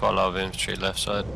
Quite a lot of infantry left side.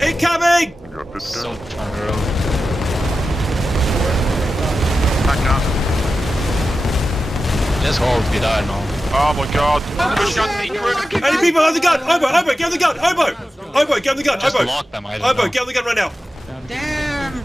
Incoming! Some on the road. Back up. Let's hold be there now. Oh my god. Push on me, Driven. Any people on the gun? Obo, Obo, get the gun! Obo! Obo, get the gun! Just Obo! lock them, I don't Obo, know. get the gun right now! Damn!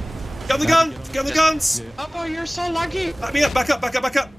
Get the gun! Get the guns! Oppo, you're so lucky! Back me up, back up, back up, back up!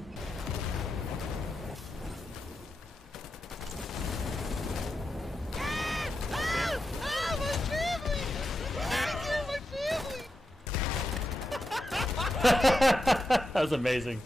that was amazing.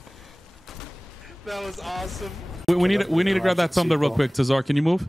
That was awesome. We, we need to, we need to grab that thumbnail real quick. Tazar, can you move?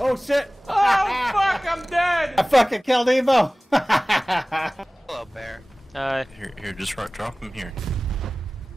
Oh shit! Oh fuck, I'm dead. I fucking killed Evo. Hello, bear. Uh, Here, here, just drop, drop him here.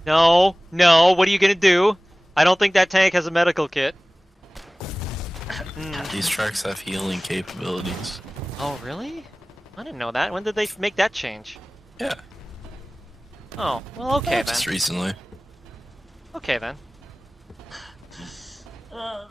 no, no, what are you gonna do? I don't think that tank has a medical kit. These trucks have healing capabilities. Oh, really? I didn't know that. When did they make that change? Yeah, Oh, well, okay then. just recently. Okay then. Um,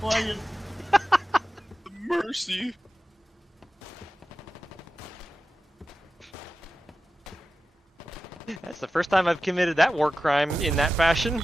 why? Mercy. That's the first time I've committed that war crime in that fashion.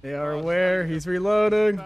They are aware. He's reloading.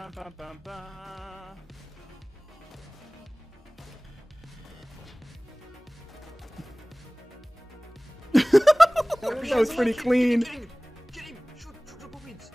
That was pretty clean. Get him! Get him! Shoot! Shoot the bombings!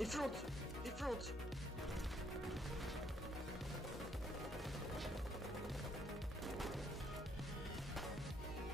In front! In front!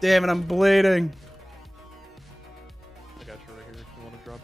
Damn it, I'm bleeding. I got you right here if you want to drop.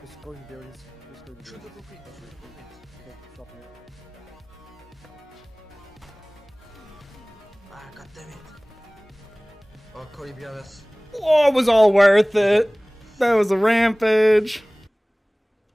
Just going there. Just, just going Shoot the bombings! Ah, god damn it! Oh, Cody behind us. Oh, it was all worth it. That was a rampage.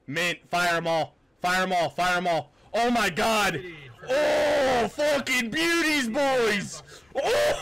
Mint, fire them all. Fire them all. Fire them all. Oh my god. Oh, fucking beauties, boys. Oh,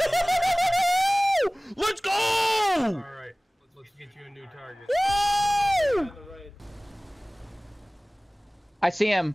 let's go. Alright, let's get you a new target. Woo! I see him.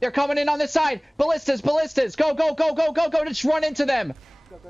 They're coming in on this side. Ballistas, ballistas. Go, go, go, go, go, go. Just run into them.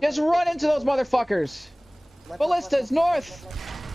Just run into those motherfuckers. Ballistas, north.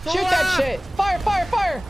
Shoot that shit. Fire, fire, fire.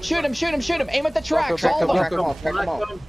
Shoot him, shoot him, shoot him. Aim at the tracks. All of them.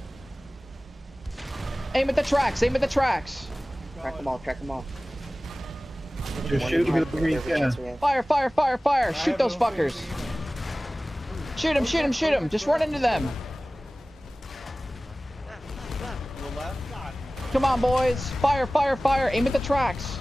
Aim at the tracks. Aim at the tracks. Track them all, track them all. Just shoot him with Fire, fire, fire, fire. Shoot those fuckers. Shoot him, shoot him, shoot him. Just run into them. Come on, boys. Fire, fire, fire. Aim at the tracks.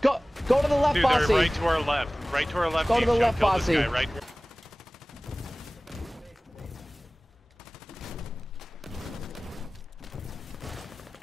Go, go to the left, Dude, bossy. right to our left. Right to our left. Go to the left, Bossy. guy, Right.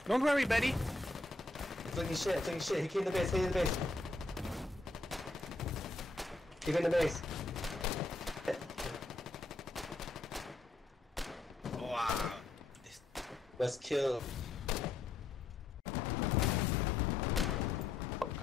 Don't worry, Betty. Taking shit, taking shit. He came to the base, he came to the base. Keep in the base. Wow. Let's kill.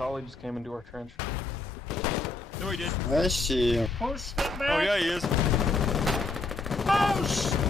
Collie just came into our trench. No, he did. I see. Oh yeah, he is. Right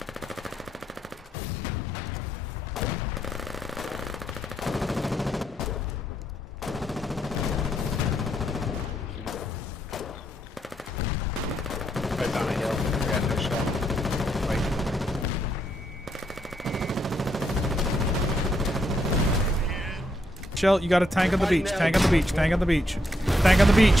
Shell, you got a tank on the beach. Tank on the beach. Tank on the beach. Tank on the beach.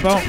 Boom.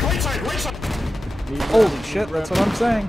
Holy shit, that's what I'm saying.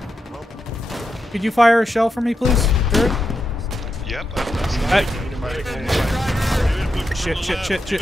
Could you fire a shell for me, please, Jared? Yep. That's Hey. Shit, shit, shit, shit.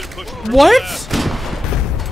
What?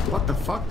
What the fuck?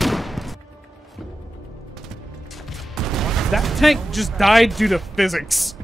That tank just died due to physics.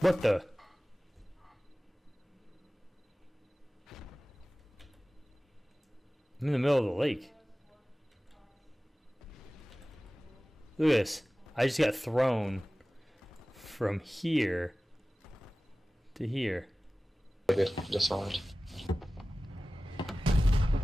What the? I'm in the middle of the lake. Look at this. I just got thrown from here to here. Okay, just alright.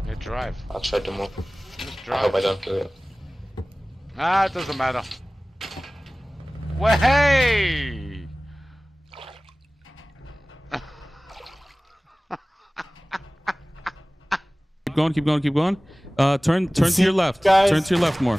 Yeah, drive. I'll try to move. Just drive. I hope I don't kill you. Ah, it doesn't matter. Well, hey! Keep going, keep going, keep going. Uh, turn, turn to your left. guys. Turn to your left more.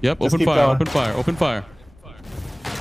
Yep, Just open fire, going. open fire, open fire.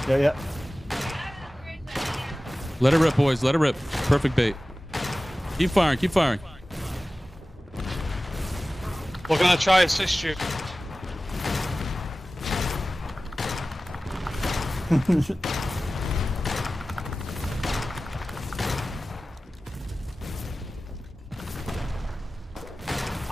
Yeah, yeah. Let it rip, boys. Let it rip. Perfect bait. Keep firing, keep firing. We're gonna try assist you.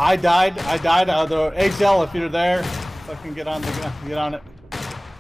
I died. I died. Uh, the HL, if you're there, fucking get on the get on it.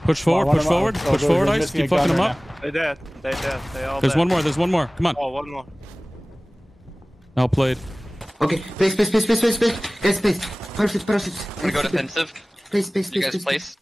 Push forward, One push forward, so push forward, just Ice. Keep fucking them gunner up. They dead. They dead. They all There's dead. one more, there's one more. Come on. Oh, one more. Outplayed. Okay, place, place, place, place, place, place. Guys, place. Parachutes, parachutes. I'm gonna go defensive. Place, place, You place, guys place. place.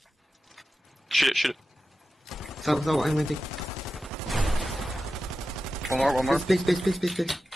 Shoot it, shoot it. So, so, I'm waiting. One more, one more. Place, place, place, place, place, place.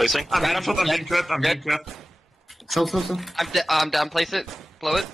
Placing. I'm I'm I'm being trapped. I'm being trapped. So, so, so. I'm, I'm down. Place it. Blow it.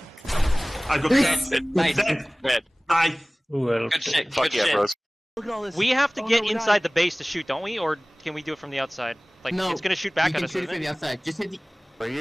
I got Yes. trapped. Nice. Dead. Nice. Good shit. Fuck Good shit. We have to get inside the base to shoot, don't we? Or can we do it from the outside? Like, No, it's gonna shoot back at can us, shoot it isn't from the outside. Just hit the.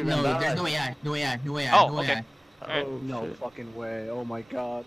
No, there's no AI. No AI. No AI. Oh, no okay. AI. Alright. Oh, no fucking way. Oh my god.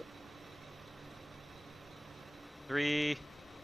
Three,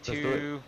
do it. two,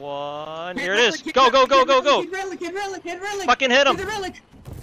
one. Here it is. Go, go, go, go, go. Fucking hit him.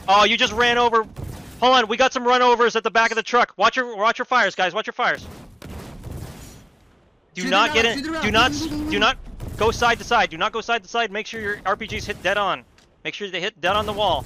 Oh, you just ran over. Hold on, we got some runovers at the back of the truck. Watch your watch your fires, guys. Watch your fires. Do not get in. Do not. Do not go side to side. Do not go side to side. Make sure your RPGs hit dead on. Make sure they hit dead on the wall.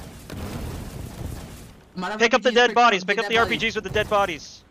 Pick up the dead bodies. Pick up the RPGs with the dead bodies.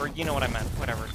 Or you know what I meant. Whatever.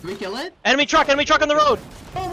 Did we kill it? Enemy truck. Enemy truck on the road. Oh,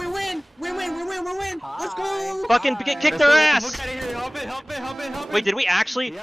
we win! We win! We win! We win! Let's go! Fucking kick kick their ass. Help it, help it, help it, help it. Wait, did we actually?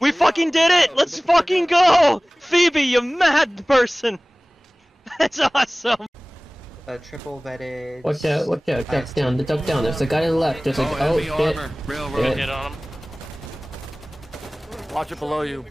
We fucking did it! Let's fucking go! Phoebe, you mad person! That's awesome! Uh, triple vetted. Watch out, watch out, duck down, the duck down. There's a guy to the left. There's like, oh, shit. Railroad. Yeah. on him. Watch it below you.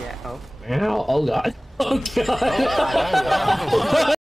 Yeah. Oh. Ow, oh god. Oh god.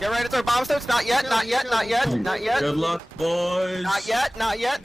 Get ready to throw Bomastones. Not yet. Not yet. Not yet. Not yet. Good luck, boys. Not yet. Not yet.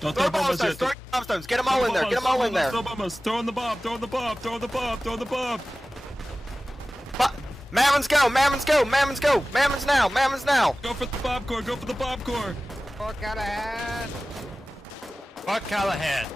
Don't Throw throw bomb bombs stones. yet. Throw Bomastones. Get them all in there. Get them all in there. Throw bombs. Throw in the bomb. Throw in the bomb. Throw in the bomb. Throw in the bomb. Throw in the. Mammons go. Mammons go. Mammons go. Mammons now. Mammons now. Go for the bomb core. Go for the bomb core. Fuck Callahan. Fuck Callahan.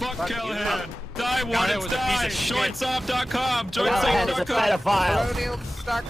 Die one. Callahan It's was a die. piece of shit. Jointsoft.com. Callahan is a Jointsoft.com. pedophile.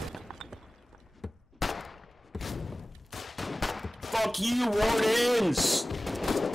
Fuck you, wardens!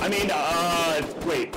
I mean, uh, wait.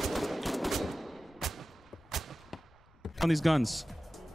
On these guns.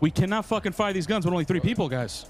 We cannot fucking fire these guns with only three people, guys.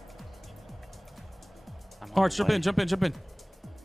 Arch, jump in, jump in, jump in.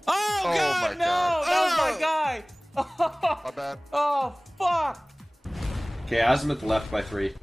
Oh, Oh God, my no! God. That was Oh. my guy! My bad. Oh, fuck! Okay, Azimuth left by three.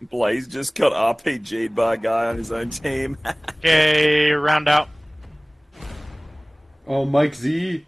Blaze just got RPG'd by a guy on his own team. Okay, round out. Oh, Mike Z.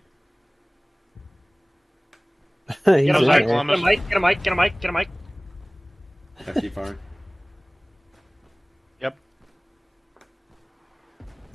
Get him, Mike. Get a mic, Get a mic, Get a mic, Get him, Mike. FT firing. Yep.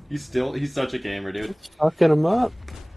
He's still, he's such a gamer, dude. Fucking him up.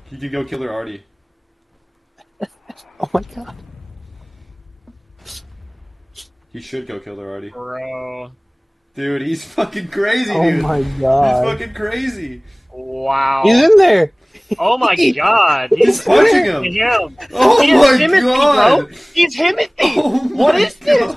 He could go killer Artie. Oh my god. He should go killer Artie. Bro. Dude, he's fucking crazy, Oh dude. my god. He's fucking crazy. Wow. He's in there. Oh my god. He's punching him. him. Oh He's oh my Timothy, god. bro. He's Timothy. Oh What my is this?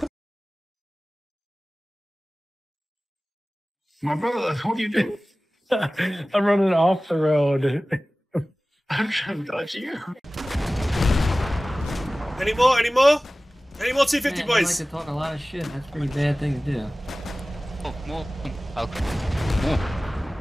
My brother, what are you doing? I'm running off the road. I'm trying to dodge you. Any more? Any more? Any more 250 Man, I like to talk a lot of shit. That's a pretty bad thing to do. Oh, more. Oh.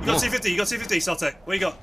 You got 250, you got 250, Sartek. What you got?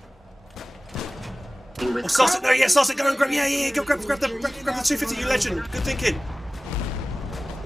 Oh, Sartek, no, yeah, Sartek, go and grab, yeah, yeah, yeah, go grab, grab the, grab, grab the 250, you legend. Good thinking.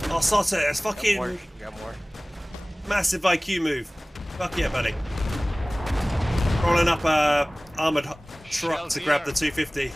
Oh, Sartek, that's fucking Got more. massive IQ move. Fuck yeah, buddy. Rolling up a armored truck to grab the 250.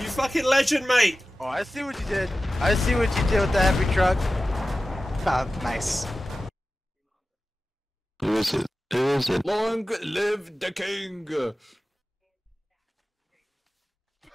You fucking legend, mate. Oh, I see what you did. I see what you did with the heavy truck. Ah, nice. Who is it? Who is it? Long live the king.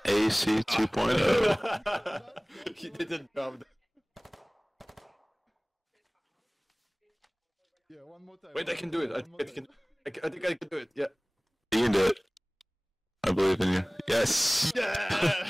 AC 2.0. he did the job. Yeah, one more time. Wait, I can do it. I think I can. I can- I think I can do it. Yeah. You can do it. I believe in you. Yes. Yeah.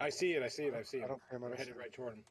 I see it, I see it, I see it. I don't We're headed right toward him.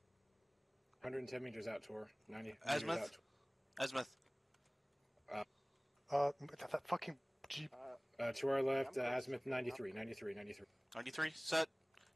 110 meters out toward 90 meters Azimuth? out. Azimuth. Uh, that fucking jeep. Uh, to our left, uh, azimuth 93, 93, 93. 93. Set.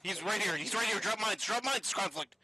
He's right here. He's right here. Drop mines. Drop mines. Conflict.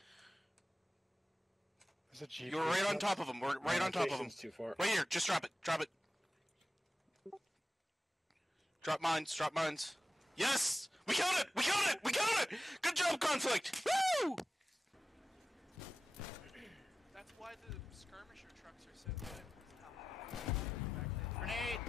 There's a jeep. You're right on top of him. We're right on top of him. Too far. Right here. Just drop it. Drop it. Drop mines. Drop mines. Yes! We killed it! We killed it! We killed it! Good job, conflict! Woo! That's why the skirmisher trucks are so good. Grenade!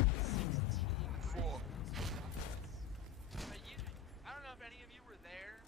But you, I don't know if any of you were there.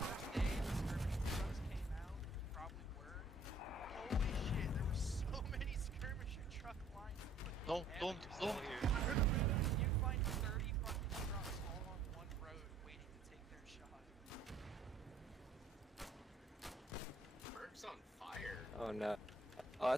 First day the skirmisher trucks came out. You probably were. Holy shit, there were so many skirmisher truck lines. Don't, don't, don't. You find 30 fucking trucks all on one road waiting to take their shot. Merc's on fire. Oh no.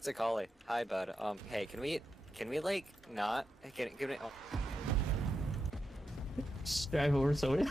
That's a collie. Hi, bud. Um, hey, can we, can we like not? Can, can we? Oh. Just drive over so we.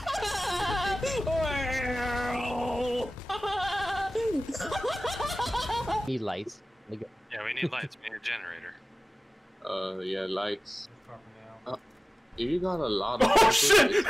Need lights. Yeah, we need lights. We need a generator. Uh, yeah, lights. Uh, you got a lot of. Oh shit!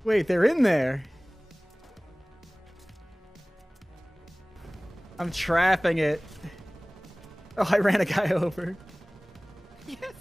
Wait, they're in there. I'm trapping it. Oh, I ran a guy over. Yes!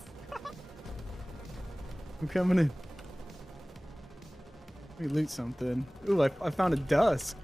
I'm coming in. Let me loot something. Ooh, I, I found a dust.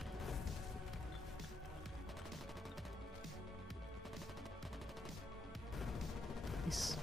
Nice.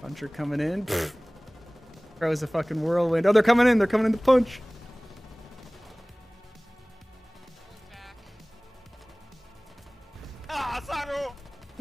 Puncher coming in. Bro is a fucking whirlwind. Oh, they're coming in. They're coming in to punch.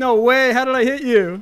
No way. How did I hit you?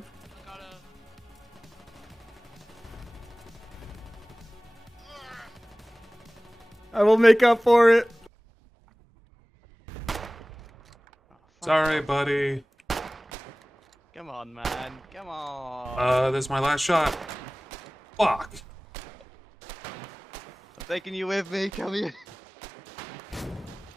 I will make up for it. Sorry, buddy. Come on, man. Come on. Uh, this is my last shot. Fuck. I'm taking you with me. Come here.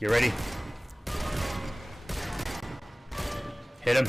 You ready? Hit him.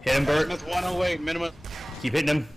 Hit him, Bert. Smith 108 minimum. Keep hitting him.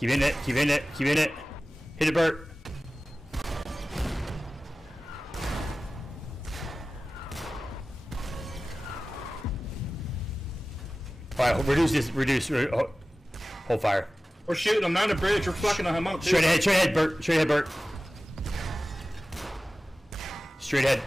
Keep hitting it. Keep hitting it. Keep hitting it. Hit it, Bert. All right, reduce this. Reduce. Re oh, hold fire. We're shooting them down the bridge. We're fucking them up. Straight ahead. Straight ahead, Bert. Straight ahead, Bert. Straight ahead.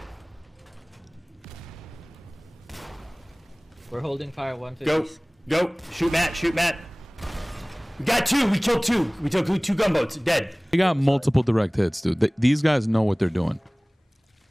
We're holding fire 150. Go. Go. Shoot Matt. Shoot Matt. We got two. We killed two. We took two, two gunboats. Dead. They got multiple direct hits, dude. Th these guys know what they're doing.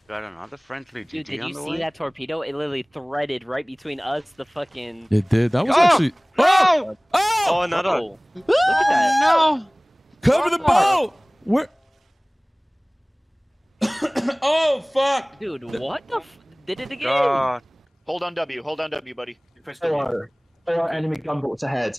Got another friendly Dude, GG did on you the see way. that torpedo? It literally threaded right between us, the fucking. It did. That was Oh! actually. No! Oh! Oh, oh! Oh, another. Look at that. No! Cover the boat! Where? oh fuck! Dude, what the? F did it again? God. Hold on W. Hold on W, buddy. There are, there are enemy gunboats ahead.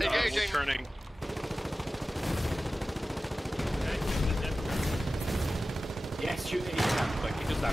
Engaging. turning. Yes, shoot any can. Quick, he does that.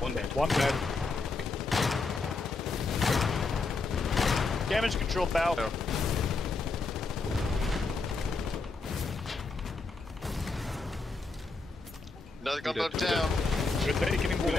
One dead. One dead. Damage control bow. Another gunboat down. Good taking him good.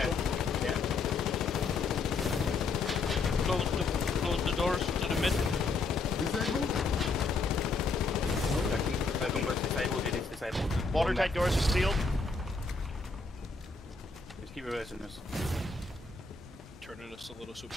Close the, close the doors to the mid. Watertight doors are sealed. Just keep reversing this. Turning us a little super.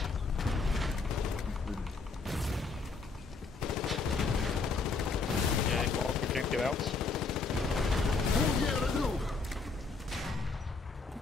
Yeah, we can't get out.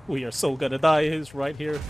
We are so gonna die. He's right here.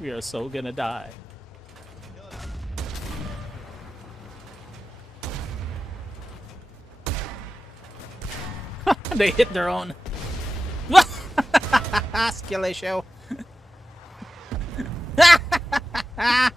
We are so gonna die. they hit their own. Skilly show.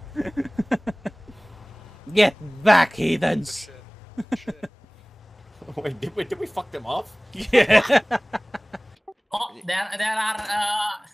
Get back, heathens! Wait, did we, did we fuck them off? Yeah. Oh, there, there are uh,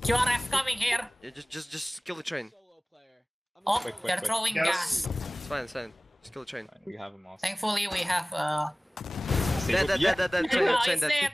QRF coming here. Yeah, just, just, just kill the train. Oh, Quick, quick, they're quick. throwing Yes. gas. It's fine, it's fine. Just kill the train. We have him off. Thankfully, we have uh. Dead, dead, dead, dead, dead, train, No, train, dead. dead.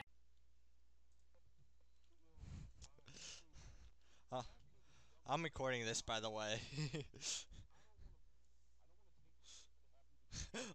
I'm recording this, by the way.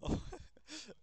Oh.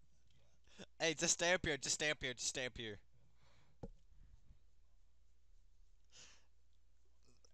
hey, just stay up here. Just stay up here. Just stay up here.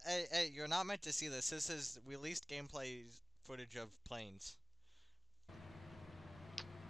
Hey, hey, you're not meant to see this. This is released gameplay footage of planes.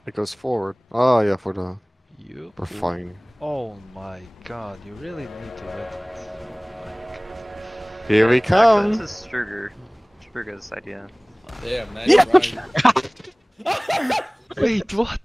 It goes forward. Oh yeah, for the. You. We're fine. Oh my god, you really need to let it. Here we come. This is Striger. Striger's idea. Yeah, man. Yeah. Wait, what?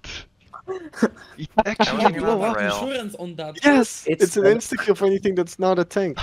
It actually That was blow up. rail. Insurance on that. Yes, it's, an insta kill for anything that's not a tank.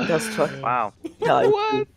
That's fucking. Wow. Yeah, What?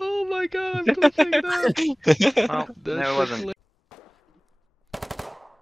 Oh my god, I'm clicking that. Well, That no, it shit wasn't. li-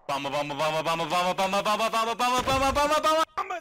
Bomba, bomba, bomba, bomba, bomba, bomba, bomba, bomba, bomba, bomba, bomba, bomba.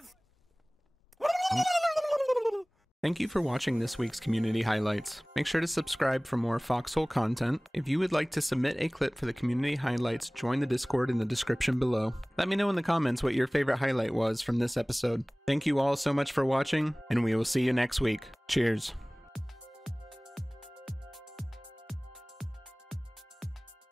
Thank you for watching this week's community highlights. Make sure to subscribe for more Foxhole content. If you would like to submit a clip for the community highlights, join the Discord in the description below. Let me know in the comments what your favorite highlight was from this episode. Thank you all so much for watching, and we will see you next week. Cheers.